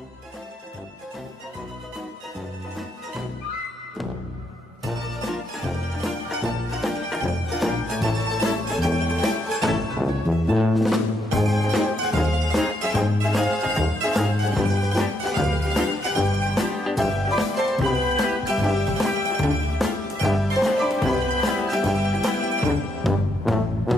hope.